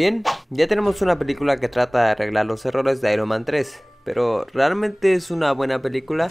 Bien, ya tenemos una película que trata de arreglar los errores de Iron Man 3, pero ¿realmente es una buena película?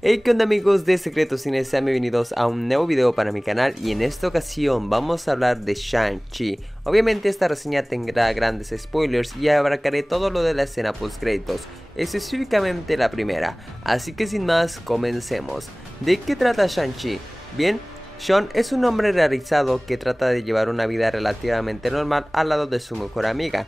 Hey, ¿qué onda amigos de Secretos Cines? Sean bienvenidos a un nuevo video para mi canal y en esta ocasión vamos a hablar de Shang-Chi. Obviamente esta reseña tendrá grandes spoilers y abarcaré todo lo de la escena post créditos, específicamente la primera, así que sin más, comencemos. ¿De qué trata Shang-Chi? Bien, Sean es un hombre realizado que trata de llevar una vida relativamente normal al lado de su mejor amiga,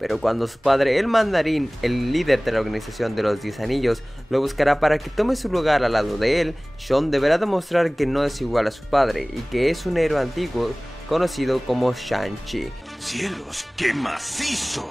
pero cuando su padre, el mandarín, el líder de la organización de los 10 anillos, lo buscará para que tome su lugar al lado de él, Sean deberá demostrar que no es igual a su padre y que es un héroe antiguo conocido como Shang-Chi. ¡Cielos, qué macizo!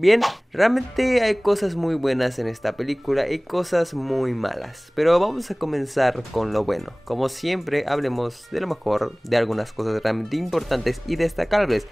Bien, realmente hay cosas muy buenas en esta película y cosas muy malas, pero vamos a comenzar con lo bueno. Como siempre, hablemos de lo mejor, de algunas cosas realmente importantes y destacables.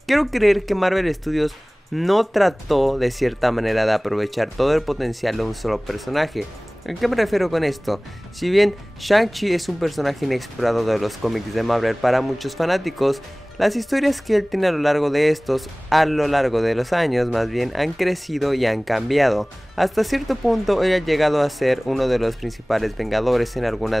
Quiero creer que Marvel Studios no trató de cierta manera de aprovechar todo el potencial de un solo personaje. ¿A qué me refiero con esto? Si bien Shang-Chi es un personaje inexplorado de los cómics de Marvel para muchos fanáticos, las historias que él tiene a lo largo de estos, a lo largo de los años más bien, han crecido y han cambiado. Hasta cierto punto él ha llegado a ser uno de los principales vengadores en alguna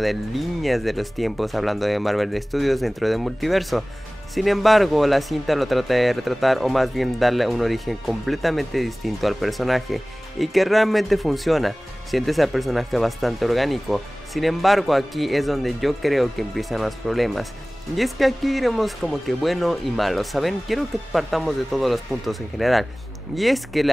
de líneas de los tiempos hablando de Marvel Studios dentro del multiverso. Sin embargo, la cinta lo trata de retratar o más bien darle un origen completamente distinto al personaje y que realmente funciona. Sientes al personaje bastante orgánico. Sin embargo, aquí es donde yo creo que empiezan los problemas. Y es que aquí iremos como que bueno y malo, ¿saben? Quiero que partamos de todos los puntos en general. Y es que le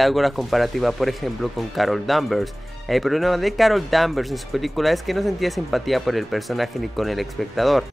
hago la comparativa, por ejemplo, con Carol Danvers. El problema de Carol Danvers en su película es que no sentía simpatía por el personaje ni con el espectador.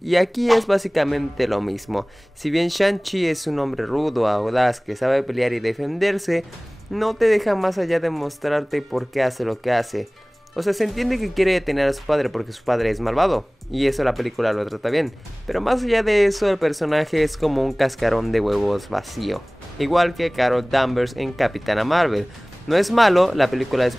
Y aquí es básicamente lo mismo. Si bien Shang-Chi es un hombre rudo, audaz, que sabe pelear y defenderse, no te deja más allá de mostrarte por qué hace lo que hace. O sea, se entiende que quiere detener a su padre porque su padre es malvado, y eso la película lo trata bien. Pero más allá de eso, el personaje es como un cascarón de huevos vacío. Igual que Carol Danvers en Capitana Marvel. No es malo, la película es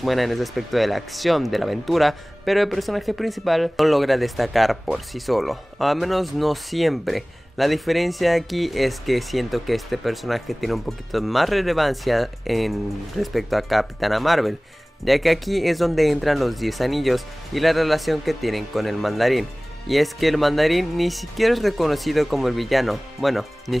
buena en ese aspecto de la acción, de la aventura, pero el personaje principal no logra destacar por sí solo, al menos no siempre. La diferencia aquí es que siento que este personaje tiene un poquito más relevancia en respecto a Capitana Marvel, ya que aquí es donde entran los 10 anillos y la relación que tienen con el mandarín. Y es que el mandarín ni siquiera es reconocido como el villano, bueno, ni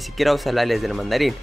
siquiera usa la del mandarín.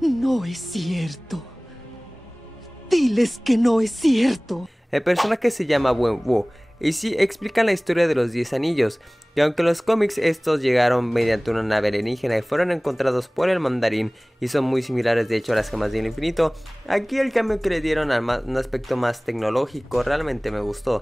No es cierto. Diles que no es cierto. El personaje se llama Wen Wu y sí explican la historia de los 10 anillos, y aunque los cómics estos llegaron mediante una nave alienígena y fueron encontrados por el mandarín y son muy similares de hecho a las gemas del infinito, aquí el cambio que le dieron a un aspecto más tecnológico realmente me gustó.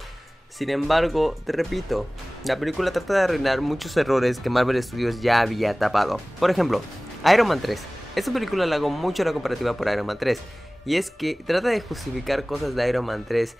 Sin embargo, te repito, la película trata de arruinar muchos errores que Marvel Studios ya había tapado. Por ejemplo, Iron Man 3. Esta película le hago mucho la comparativa por Iron Man 3. Y es que trata de justificar cosas de Iron Man 3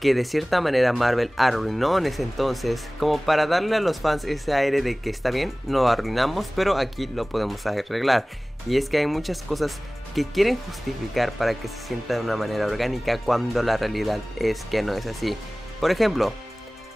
que de cierta manera Marvel arruinó en ese entonces, como para darle a los fans ese aire de que está bien, no arruinamos, pero aquí lo podemos arreglar. Y es que hay muchas cosas que quieren justificar para que se sienta de una manera orgánica cuando la realidad es que no es así. Por ejemplo,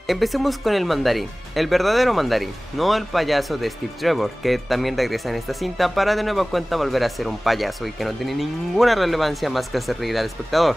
Empecemos con el mandarín, el verdadero mandarín, no el payaso de Steve Trevor, que también regresa en esta cinta para de nueva cuenta volver a ser un payaso y que no tiene ninguna relevancia más que hacer reír al espectador.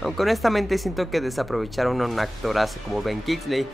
Aunque honestamente siento que desaprovecharon a un actorazo como Ben Kingsley,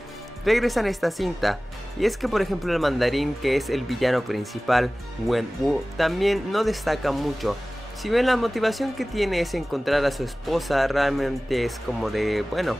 regresa en esta cinta. Y es que por ejemplo el mandarín, que es el villano principal, Wen Wu, también no destaca mucho. Si bien la motivación que tiene es encontrar a su esposa, realmente es como de, bueno,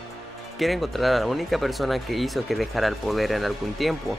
quiere encontrar a la única persona que hizo que dejara el poder en algún tiempo.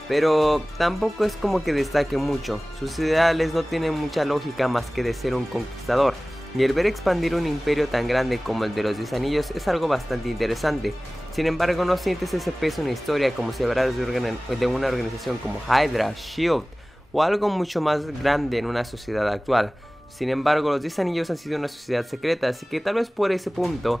Pero tampoco es como que destaque mucho, sus ideales no tienen mucha lógica más que de ser un conquistador. Y el ver expandir un imperio tan grande como el de los 10 anillos es algo bastante interesante. Sin embargo, no sientes ese peso en la historia como si hablaras de una organización como Hydra, Shield o algo mucho más grande en una sociedad actual. Sin embargo, los 10 anillos han sido una sociedad secreta, así que tal vez por ese punto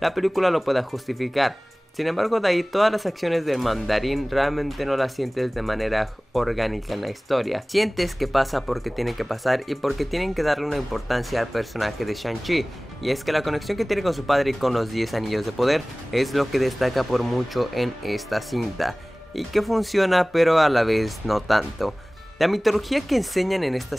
la película lo pueda justificar. Sin embargo, de ahí todas las acciones del mandarín realmente no las sientes de manera orgánica en la historia. Sientes que pasa porque tiene que pasar y porque tienen que darle una importancia al personaje de Shang-Chi. Y es que la conexión que tiene con su padre y con los 10 anillos de poder es lo que destaca por mucho en esta cinta. Y que funciona pero a la vez no tanto. La mitología que enseñan en esta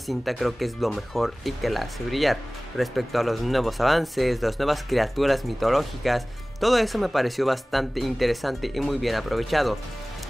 cinta creo que es lo mejor y que la hace brillar. Respecto a los nuevos avances, las nuevas criaturas mitológicas, todo eso me pareció bastante interesante y muy bien aprovechado.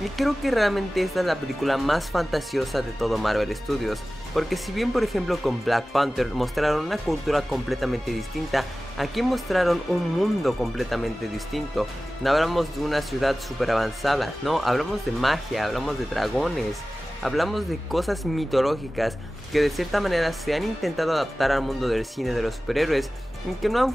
Y creo que realmente esta es la película más fantasiosa de todo Marvel Studios. Porque si bien por ejemplo con Black Panther mostraron una cultura completamente distinta, aquí mostraron un mundo completamente distinto. No hablamos de una ciudad super avanzada, no, hablamos de magia, hablamos de dragones, hablamos de cosas mitológicas que de cierta manera se han intentado adaptar al mundo del cine de los superhéroes y que no han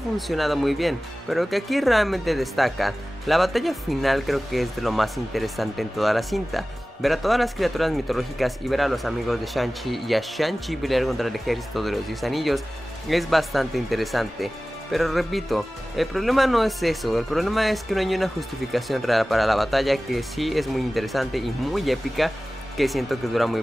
funcionado muy bien, pero que aquí realmente destaca. La batalla final creo que es de lo más interesante en toda la cinta. Ver a todas las criaturas mitológicas y ver a los amigos de Shang-Chi y a Shang-Chi pelear contra el ejército de los 10 anillos es bastante interesante. Pero repito, el problema no es eso, el problema es que no hay una justificación real para la batalla que sí es muy interesante y muy épica, que siento que dura muy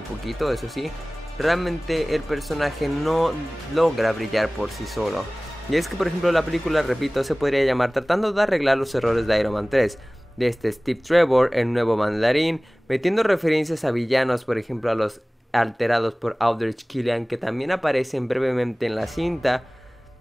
poquito, eso sí, realmente el personaje no logra brillar por sí solo. Y es que por ejemplo la película, repito, se podría llamar tratando de arreglar los errores de Iron Man 3, de este Steve Trevor, el nuevo mandarín, metiendo referencias a villanos, por ejemplo a los alterados por Aldrich Killian que también aparecen brevemente en la cinta,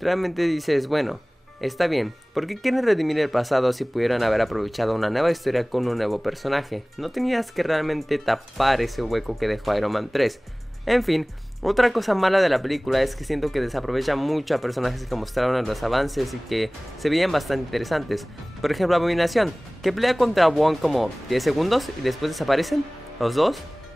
realmente dices, bueno, Está bien, ¿por qué quieren redimir el pasado si pudieran haber aprovechado una nueva historia con un nuevo personaje? No tenías que realmente tapar ese hueco que dejó Iron Man 3. En fin, otra cosa mala de la película es que siento que desaprovecha mucho a personajes que mostraron en los avances y que se veían bastante interesantes. Por ejemplo, Abominación, que pelea contra Wong como 10 segundos y después desaparecen, los dos.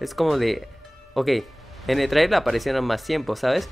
Es como de, ok, en el trailer aparecieron más tiempo, ¿sabes?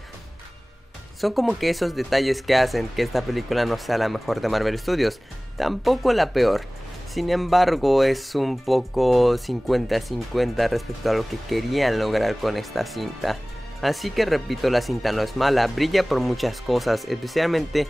Son como que esos detalles que hacen que esta película no sea la mejor de Marvel Studios, tampoco la peor. Sin embargo, es un poco 50-50 respecto a lo que querían lograr con esta cinta. Así que repito, la cinta no es mala, brilla por muchas cosas, especialmente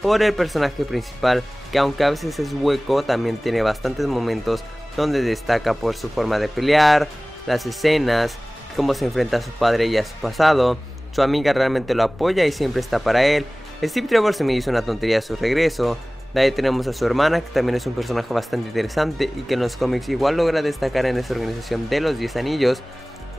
por el personaje principal, que aunque a veces es hueco, también tiene bastantes momentos donde destaca por su forma de pelear, las escenas, cómo se enfrenta a su padre y a su pasado, su amiga realmente lo apoya y siempre está para él. Steve Trevor se me hizo una tontería a su regreso. De ahí tenemos a su hermana, que también es un personaje bastante interesante y que en los cómics igual logra destacar en esa organización de los 10 anillos.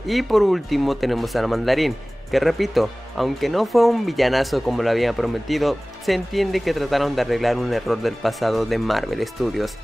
Y por último tenemos al mandarín, que repito, aunque no fue un villanazo como lo habían prometido, se entiende que trataron de arreglar un error del pasado de Marvel Studios.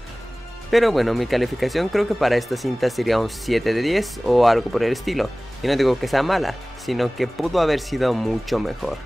Pero bueno, mi calificación creo que para esta cinta sería un 7 de 10 o algo por el estilo. Y no digo que sea mala, sino que pudo haber sido mucho mejor.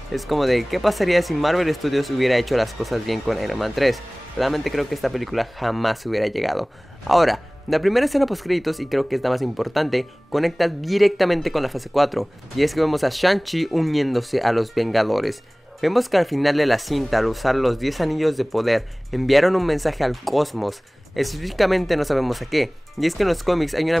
Es como de, ¿qué pasaría si Marvel Studios hubiera hecho las cosas bien con Iron Man 3? Realmente creo que esta película jamás hubiera llegado. Ahora, la primera escena post créditos, y creo que es la más importante, conecta directamente con la fase 4, y es que vemos a Shang-Chi uniéndose a los Vengadores. Vemos que al final de la cinta, al usar los 10 anillos de poder, enviaron un mensaje al cosmos, Específicamente no sabemos a qué, y es que en los cómics hay una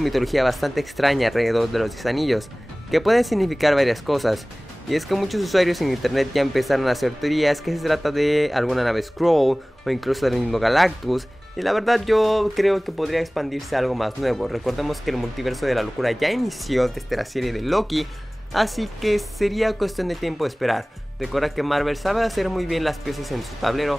mitología bastante extraña alrededor de los 10 anillos, que pueden significar varias cosas, y es que muchos usuarios en internet ya empezaron a hacer teorías que se trata de alguna nave Scroll o incluso del mismo Galactus, y la verdad yo creo que podría expandirse a algo más nuevo. Recordemos que el multiverso de la locura ya inició desde la serie de Loki, así que sería cuestión de tiempo esperar. Recuerda que Marvel sabe hacer muy bien las piezas en su tablero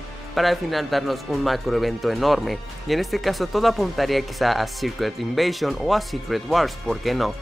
para al final darnos un macro evento enorme, y en este caso todo apuntaría quizá a Secret Invasion o a Secret Wars, ¿por qué no?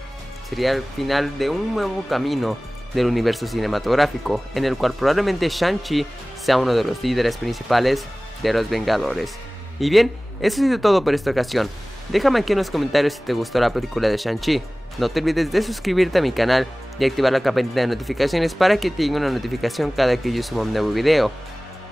Sería el final de un nuevo camino del universo cinematográfico, en el cual probablemente Shang-Chi sea uno de los líderes principales de los Vengadores. Y bien, eso ha sido todo por esta ocasión. Déjame aquí en los comentarios si te gustó la película de Shang-Chi. No te olvides de suscribirte a mi canal y activar la campanita de notificaciones para que te llegue una notificación cada que yo suba un nuevo video.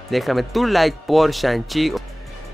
Déjame tu like por Shang-Chi.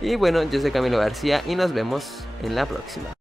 Y bueno, yo soy Camilo García y nos vemos en la próxima.